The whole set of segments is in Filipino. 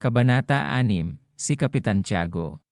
Kabanata 6, si Kapitan Tiago.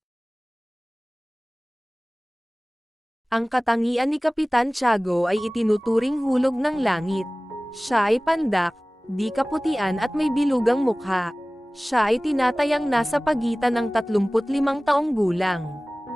Ang katangian ni Kapitan Tiago ay itinuturing hulog ng langit. Siya ay pandak, di kaputian at may bilugang mukha. Siya ay tinatayang nasa pagitan ng 35 taong gulang.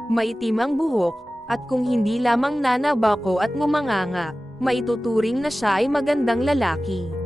Maitim ang buhok, at kung hindi lamang nanabako at ngumanganga, maituturing na siya ay magandang lalaki.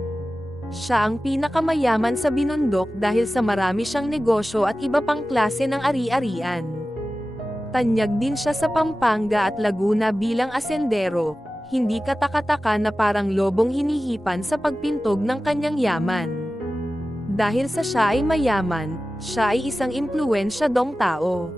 Siya ang pinakamayaman sa binundok dahil sa marami siyang negosyo at iba pang klase ng ari-arian. Tanyag din siya sa Pampanga at Laguna bilang asendero, hindi katakataka na parang lobong hinihipan sa pagpintog ng kanyang yaman. Dahil sa siya ay mayaman, siya ay isang impluensyadong tao.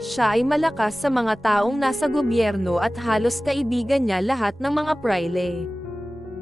Siya ay malakas sa mga taong nasa gobyerno at halos kaibigan niya lahat ng mga praile.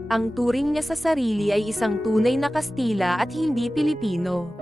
Ang turing niya sa sarili ay isang tunay na Kastila at hindi Pilipino.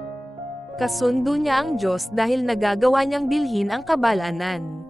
Kasundo niya ang Diyos dahil nagagawa niyang bilhin ang kabalanan.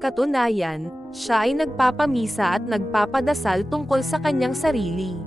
Katunayan, siya ay nagpapamisa at nagpapadasal tungkol sa kanyang sarili.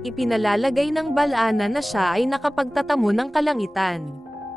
Ipinalalagay ng balanan na siya ay nakapagtatamo ng kalangitan.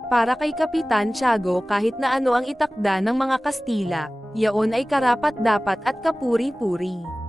Para kay Kapitan Tiago kahit na ano ang itakda ng mga Kastila, yaon ay karapat-dapat at kapuri-puri.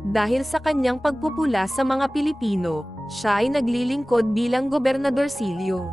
Dahil sa kanyang pagpupula sa mga Pilipino, siya ay naglilingkod bilang gobernadorsilyo.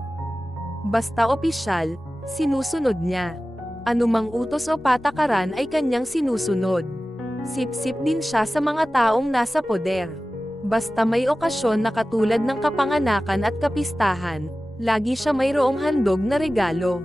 Basta opisyal, sinusunod niya. Anumang utos o patakaran ay kanyang sinusunod. Sip-sip din siya sa mga taong nasa poder. Basta may okasyon na katulad ng kapanganakan at kapistahan, lagi siya mayroong handog na regalo.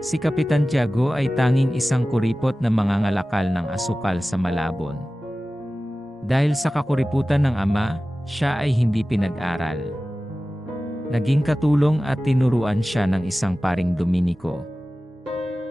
Si Kapitan Tiago ay tanging isang kuripot na mangangalakal ng asukal sa Malabon. Dahil sa kakuriputan ng ama, siya ay hindi pinag-aral. Naging katulong at tinuruan siya ng isang paring Dominiko.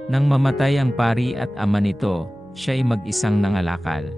Nang mamatay ang pari at ama nito, siya ay mag-isang nangalakal.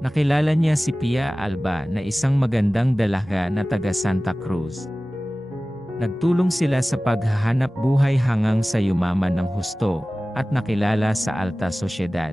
Nakilala niya si Pia Alba na isang magandang dalaga na taga Santa Cruz. Nagtulong sila sa paghahanap buhay hanggang sa yumaman ng husto at nakilala sa alta sosyedad.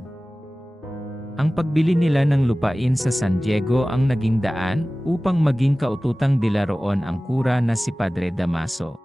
Ang pagbili nila ng lupain sa San Diego ang naging daan upang maging kaututang dilaroon ang kura na si Padre Damaso.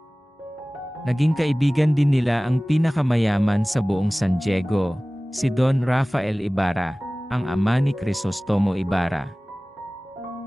Naging kaibigan din nila ang pinakamayaman sa buong San Diego, si Don Rafael Ibarra, ang ama ni Crisostomo Ibarra.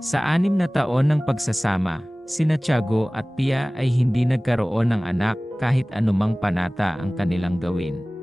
Sa anim na taon ng pagsasama, sina Tiago at Pia ay hindi nagkaroon ng anak kahit anumang panata ang kanilang gawin.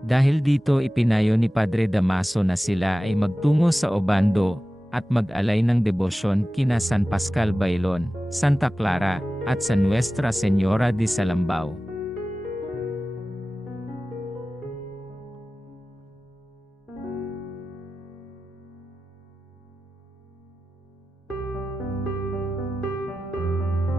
Dahil dito ipinayo ni Padre Damaso na sila ay magtungo sa Obando at mag-alay ng debosyon kina San Pascal Bailon, Santa Clara, at sa Nuestra Señora de Salambao.